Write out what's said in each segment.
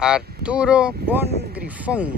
Arturo Bon Grifón.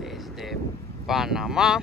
Desde Panamá.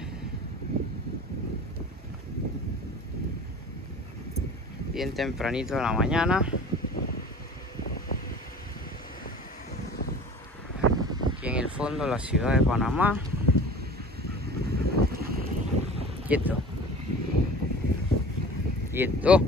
Bien tempranito de la mañana. Aquí en el fondo la ciudad de Panamá. Quieto. Quieto.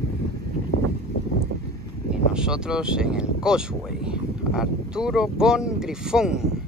Y nosotros en el Causeway. Arturo Bon Grifón.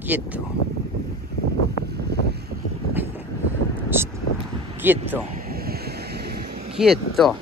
Quieto. Quieto. Quieto.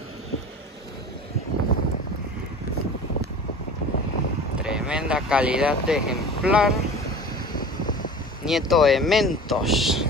Tremenda calidad de ejemplar. Nieto de Mentos.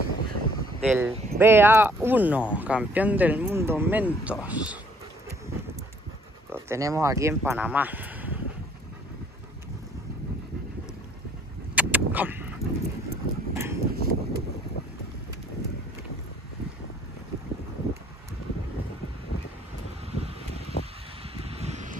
Del BA1. Campeón del mundo Mentos. Lo tenemos aquí en Panamá.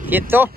Quieto.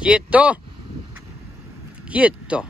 Quieto. Quieto.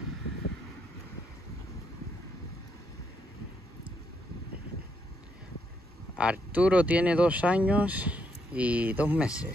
Arturo tiene dos años y dos meses.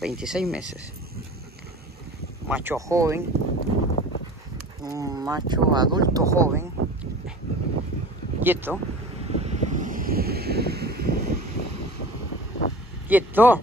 26 meses. Macho joven. Un macho adulto joven. Quieto. Quieto.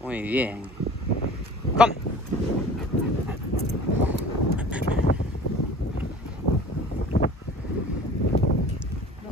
Muy bien. Come.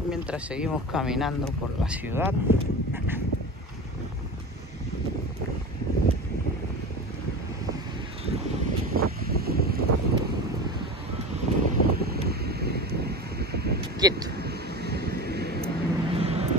Mientras seguimos caminando por la ciudad. Quieto.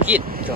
gitu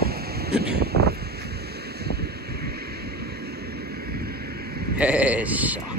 Hehehe